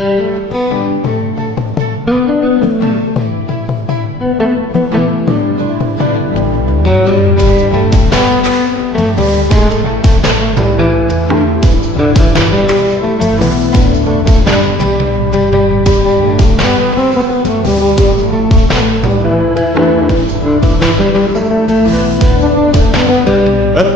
পর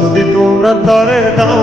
যদি তোমরা তারে দাও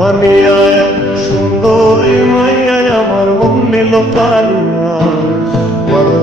আমি আয়া সুন্দরী মাইয়া আমার মন নিল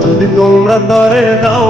যদি তোমরা তারে দাও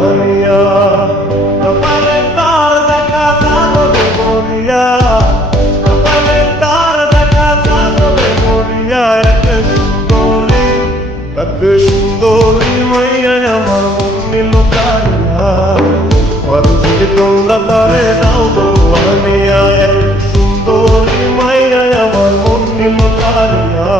আমি কপালে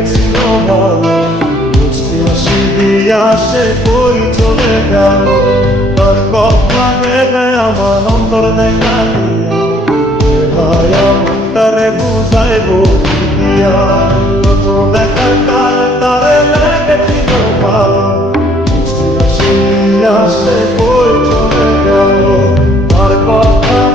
লেগেছিল ভালো বুঝতে আসি দিয়া সে কই চলে গেল তার কথা ভেবে আমার অন্তর দেখা দিয়া তারে বুঝাইব দিয়া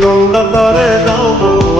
তোমরা তারে দাও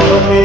আমি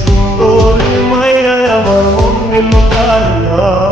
সুন্দরী মাইয়া আমার মনে লোকানা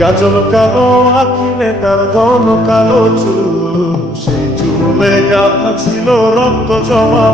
গাজল কালো আঁকিলে তার ঘন কালো চুল সেই চুলে গাথা ছিল রক্ত জমা।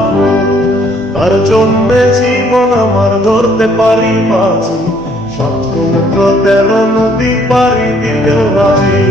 তার জন্মে জীবন আমার ধরতে পারি বাজি সপ্তমুদ্র তেরো নদী পারি দিলেও রাজি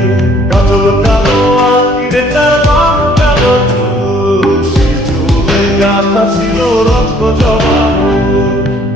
গাজল কালো আঁকিলে তার ঘন কালো চুল সেই চুলে গাথা ছিল রক্ত জমা।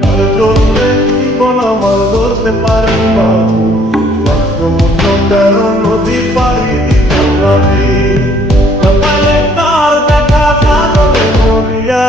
তার জন্মে জীবন আমার ধরতে পারি বাজি তেরো নদী পাড়ি দিতাম নদী কপালে তার দেখা যাবে মরিয়া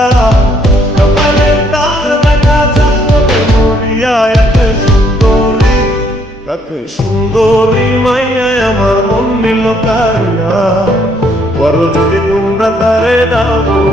কপালে তার দেখা যাবে মরিয়া এত সুন্দরী এত সুন্দরী মাইয়া আমার মন নিল কারিয়া বড় যদি তোমরা তারে দাও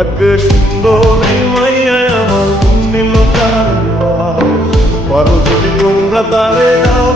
এত সুন্দরী মাইয়া আমার নিল বড় যদি তোমরা তারে দাও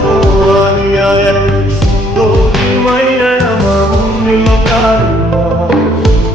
আনিয়া এক সুন্দরী মাইয়া আমার নিল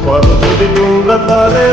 বড় যদি তোমরা তারে